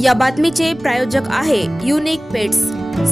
या बातमीचे प्रायोजक आहे युनिक पेट्स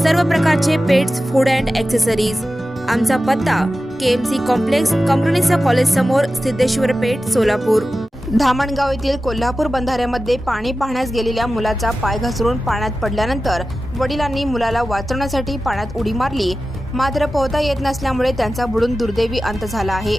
सर्व प्रकारचे पेट्स फूड अँड ॲक्सेसरीज आमचा पत्ता के एम सी कॉम्प्लेक्स कंपनीचा कॉलेज समोर सिद्धेश्वर पेठ सोलापूर. धामणगाव येथील कोल्हापूर बंधाऱ्यामध्ये पाणी पाहण्यास गेलेल्या मुलाचा पाय घसरून पाण्यात पडल्यानंतर वडिलांनी मुलाला वाचवण्यासाठी पाण्यात उडी मारली. मात्र पोहता येत नसल्यामुळे त्यांचा बुडून दुर्दैवी अंत झाला आहे.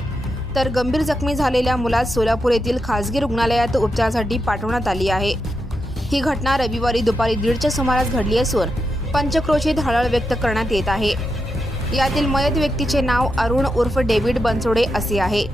तर गंभीर जखमी झालेल्या मुलास सोलापूर येथील खासगी रुग्णालयात उपचारासाठी पाठवण्यात आली आहे. ही घटना रविवारी दुपारी दीडच्या सुमारास घडली असून पंचक्रोशीत हळहळ व्यक्त करण्यात येत आहे. यातील मयत व्यक्तीचे नाव अरुण उर्फ डेव्हिड बनसोडे असे आहे.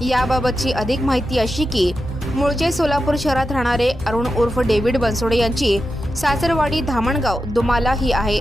याबाबतची अधिक माहिती अशी की मूळचे सोलापूर शहरात राहणारे अरुण उर्फ डेव्हिड बनसोडे यांची सासरवाडी धामणगाव दुमाला ही आहे.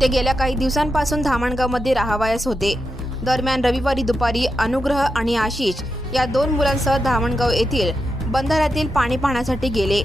ते गेल्या काही दिवसांपासून धामणगावमध्ये राहावयास होते. दरम्यान रविवारी दुपारी अनुग्रह आणि आशिष या दोन मुलांसह धामणगाव येथील बंधाऱ्यातील पाणी पाहण्यासाठी गेले.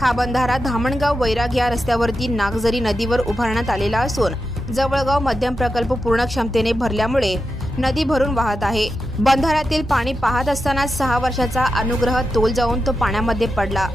हा बंधारा धामणगाव वैराग या रस्त्यावरती नागझरी नदीवर उभारण्यात आलेला असून जवळगाव मध्यम प्रकल्प पूर्ण क्षमतेने भरल्यामुळे नदी भरून वाहत आहे. बंधाऱ्यातील पाणी पाहत असताना सहा वर्षाचा अनुग्रह तोल जाऊन तो पाण्यामध्ये पडला.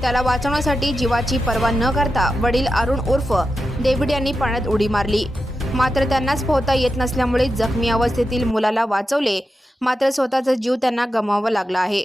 त्याला वाचवण्यासाठी जीवाची पर्वा न करता वडील अरुण उर्फ डेव्हिड यांनी पाण्यात उडी मारली. मात्र त्यांनाच पोहता येत नसल्यामुळे जखमी अवस्थेतील मुलाला वाचवले मात्र स्वतःचा जीव त्यांना गमावा लागला आहे.